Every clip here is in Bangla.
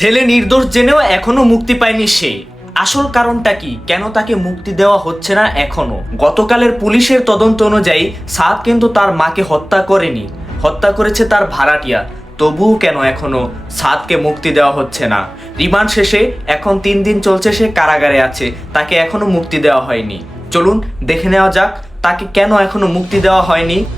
ছেলে নির্দোষ জেনেও এখনও মুক্তি পায়নি সে। আসল কারণটা কি? কেন তাকে মুক্তি দেওয়া হচ্ছে না এখনও? গতকালের পুলিশের তদন্ত অনুযায়ী সাদ কিন্তু তার মাকে হত্যা করেনি। হত্যা করেছে তার ভাড়াটিয়া। তবুও কেন এখনও সাদকে মুক্তি দেওয়া হচ্ছে না? রিমান্ড শেষে এখন তিন দিন চলছে সে কারাগারে আছে। তাকে এখনও মুক্তি দেওয়া হয়নি। চলুন দেখে নেওয়া যাক তাকে কেন এখনও মুক্তি দেওয়া হয়নি।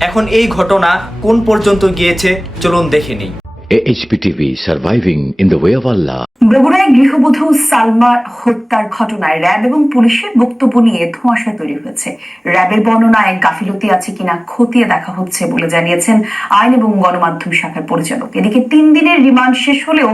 এখন এই ঘটনা কোন পর্যন্ত গিয়েছে? চলুন দেখে নিই। AHPTV surviving in the way of Allah বগুড়ায় গৃহবধূ সালমা হত্যার ঘটনায় র্যাব এবং পুলিশের বক্তব্য নিয়ে ধোঁয়াশা তৈরি হয়েছে। র্যাবের বর্ণনায় গাফিলতি আছে কিনা খতিয়ে দেখা হচ্ছে বলে জানিয়েছেন আইন এবং গণমাধ্যম শাখার পরিচালক। এদিকে তিন দিনের রিমান্ড শেষ হলেও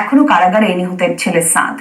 এখনও কারাগারে নিহতের ছেলে সাদ।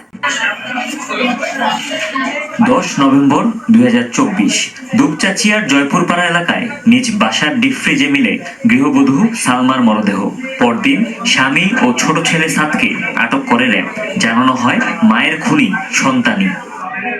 দশ নভেম্বর দুই হাজার চব্বিশ, দুপচাচিয়ার জয়পুরপাড়া এলাকায় নিজ বাসার ডিপ ফ্রিজে মিলে গৃহবধূ সালমার মরদেহ। পরদিন স্বামী ও ছোট ছেলে সাতকে আটক করে র্যাব। জানানো হয় মায়ের খুনি সন্তানী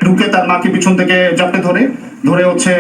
ঢুকে তার মাকে পিছন থেকে জাপটে ধরে ধরে হচ্ছে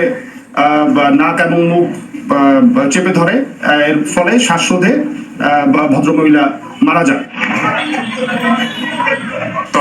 নাক এবং মুখ চেপে ধরে এর ফলে শ্বাসরোধে ভদ্রমহিলা মারা যায়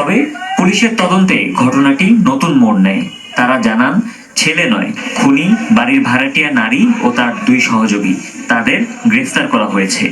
তবে পুলিশের তদন্তে ঘটনাটি নতুন মোড় নেয়। তারা জানান ছেলে নয় খুনি বাড়ির ভাড়াটিয়া নারী ও তার দুই সহযোগী। তাদের গ্রেফতার করা হয়েছে।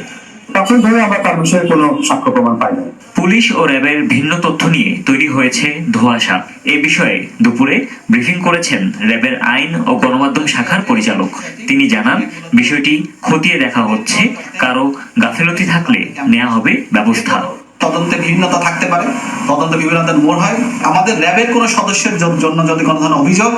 প্রাথমিকভাবে আমরা তার বিষয়ে কোনো সাক্ষ্য প্রমাণ পাই না পুলিশ ও র্যাবের ভিন্ন তথ্য নিয়ে তৈরি হয়েছে ধোঁয়াশা। এ বিষয়ে দুপুরে ব্রিফিং করেছেন র্যাবের আইন ও গণমাধ্যম শাখার পরিচালক। তিনি জানান বিষয়টি খতিয়ে দেখা হচ্ছে কারও গাফিলতি থাকলে নেওয়া হবে ব্যবস্থা। তদন্তে বিভিন্নতা থাকতে পারে তদন্ত বিভিন্নতার মোড় হয়। আমাদের র্যাবের কোনো সদস্যের জন্য যদি কোনো ধরনের অভিযোগ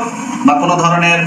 বা কোনো ধরনের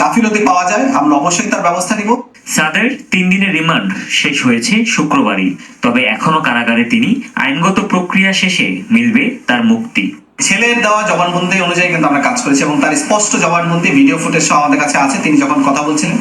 গাফিলতি পাওয়া যায় আমরা অবশ্যই তার ব্যবস্থা নিব। সাদের তিন দিনের রিমান্ড শেষ হয়েছে শুক্রবারই তবে এখনও কারাগারে তিনি আইনগত প্রক্রিয়া শেষে মিলবে তার মুক্তি। ছেলের দেওয়া জবানবন্দি অনুযায়ী কিন্তু আমরা কাজ করেছি এবং তার স্পষ্ট জবানবন্দি ভিডিও ফুটেজ সহ আমাদের কাছে আছে। তিনি যখন কথা বলছিলেন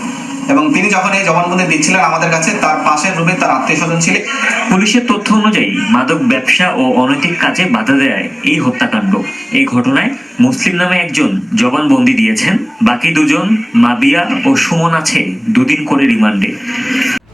এবং তিনি যখন এই জবানবন্দি দিচ্ছিলেন আমাদের কাছে তার পাশের রুমে তার আত্মীয় স্বজন ছিলেন। পুলিশের তথ্য অনুযায়ী মাদক ব্যবসা ও অনৈতিক কাজে বাধা দেয় এই হত্যাকাণ্ড। এই ঘটনায় মুসলিম নামে একজন জবানবন্দি দিয়েছেন। বাকি দুজন মাবিয়া ও সুমন আছে দুদিন করে রিমান্ডে।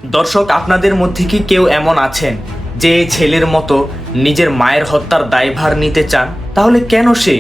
দর্শক আপনাদের মধ্যে কি কেউ এমন আছেন যে ছেলের মতো নিজের মায়ের হত্যার দায়ভার নিতে চান? তাহলে কেন সে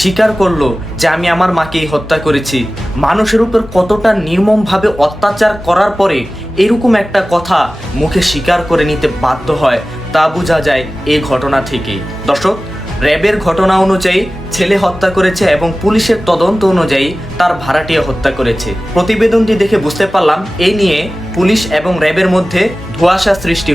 স্বীকার করল যে আমি আমার মাকেই হত্যা করেছি। মানুষের উপর কতটা নির্মমভাবে অত্যাচার করার পরে এরকম একটা কথা মুখে স্বীকার করে নিতে বাধ্য হয়, তা বোঝা যায় এই ঘটনা থেকে। দর্শক র্যাবের ঘটনা অনুযায়ী ছেলে হত্যা করেছে এবং পুলিশের তদন্ত অনুযায়ী তার ভাড়াটিয়া হত্যা করেছে। প্রতিবেদনটি দেখে বুঝতে পারলাম এই নিয়ে পুলিশ এবং র্যাবের মধ্যে ধোঁয়াশা সৃষ্টি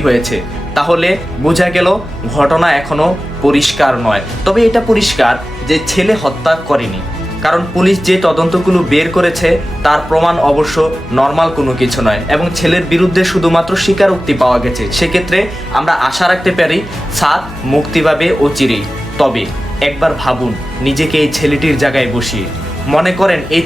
হয়েছে। তাহলে বোঝা গেল ঘটনা এখনও পরিষ্কার নয়। তবে এটা পরিষ্কার যে ছেলে হত্যা করেনি। কারণ পুলিশ যে তদন্তগুলো বের করেছে তার প্রমাণ অবশ্য নর্মাল কোনো কিছু নয় এবং ছেলের বিরুদ্ধে শুধুমাত্র স্বীকারোক্তি পাওয়া গেছে। সেক্ষেত্রে আমরা আশা রাখতে পারি সাত মুক্তি পাবে অচিরেই তবে একবার ভাবুন, নিজেকে এই ছেলেটির জায়গায় বসিয়ে। মনে করেন এই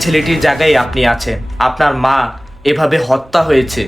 ছেলেটির জায়গায় আপনি আছেন। আপনার মা এভাবে হত্যা হয়েছে।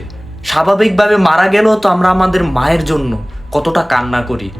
স্বাভাবিকভাবে মারা গেলেও তো আমরা আমাদের মায়ের জন্য কতটা কান্না করি।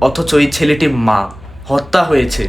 অথচ এই ছেলেটির মা, হত্যা হয়েছে।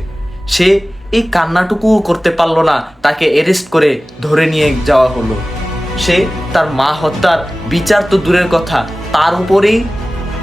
সে এই কান্নাটুকুও করতে পারল না, তাকে অ্যারেস্ট করে ধরে নিয়ে যাওয়া হলো। সে তার মা হত্যার বিচার তো দূরের কথা, তার উপরেই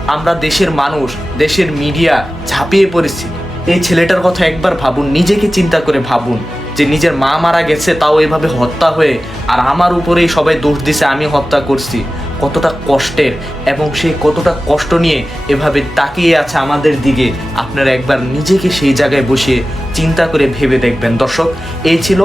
আমরা দেশের মানুষ, দেশের মিডিয়া ঝাঁপিয়ে পড়েছি। এই ছেলেটার কথা একবার ভাবুন, নিজেকে চিন্তা করে ভাবুন যে নিজের মা মারা গেছে, তাও এভাবে হত্যা হয়ে আর আমার উপরেই সবাই দোষ দিছে, আমি হত্যা করছি। কতটা কষ্টের এবং সে কতটা কষ্ট নিয়ে এভাবে তাকিয়ে আছে আমাদের দিকে। আপনারা একবার নিজেকে সেই জায়গায় বসিয়ে চিন্তা করে ভেবে দেখবেন। দর্শক, এই ছিল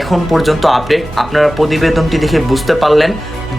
এখন পর্যন্ত আপডেট। আপনারা প্রতিবেদনটি দেখে বুঝতে পারলেন।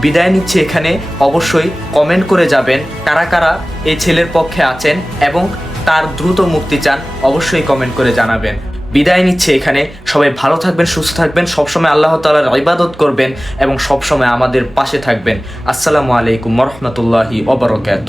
বিদায় নিচ্ছে এখানে। অবশ্যই কমেন্ট করে যাবেন কারা কারা এই ছেলের পক্ষে আছেন এবং তার দ্রুত মুক্তি চান, অবশ্যই কমেন্ট করে জানাবেন। বিদায় নিচ্ছে এখানে। সবাই ভালো থাকবেন, সুস্থ থাকবেন, সবসময় আল্লাহ তালার ইবাদত করবেন এবং সবসময় আমাদের পাশে থাকবেন। আসসালামু আলাইকুম রহমতুল্লাহি অবরকাত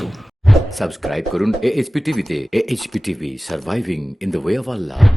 সাবস্ক্রাইব করুন AHPTV তে। TV surviving in the way of Allah.